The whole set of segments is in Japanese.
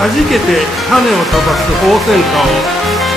弾けて種を飛ばす鳳仙花を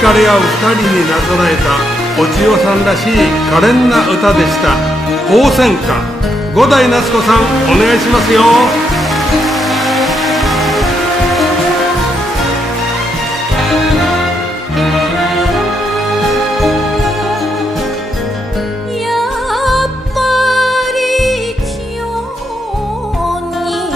惹かれ合う二人になぞらえたお千代さんらしい可憐な歌でした。鳳仙花五代夏子さんお願いしますよ。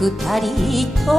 二人と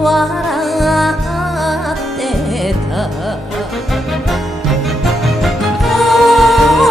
笑ってた「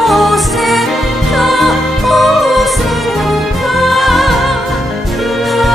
おせんかおせんか」「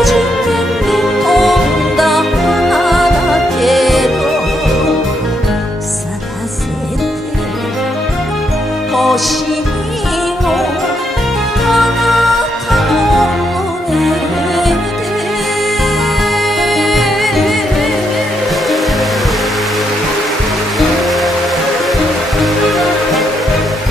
初めに飛んだ花だけど」「咲かせてほしい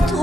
など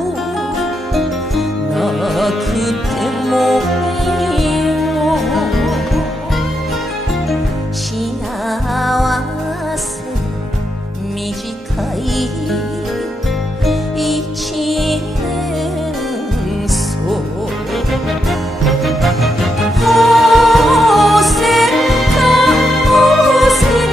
なくても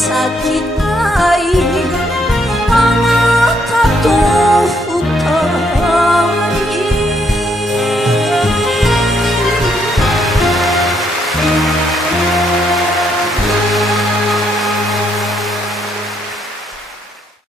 sakit air.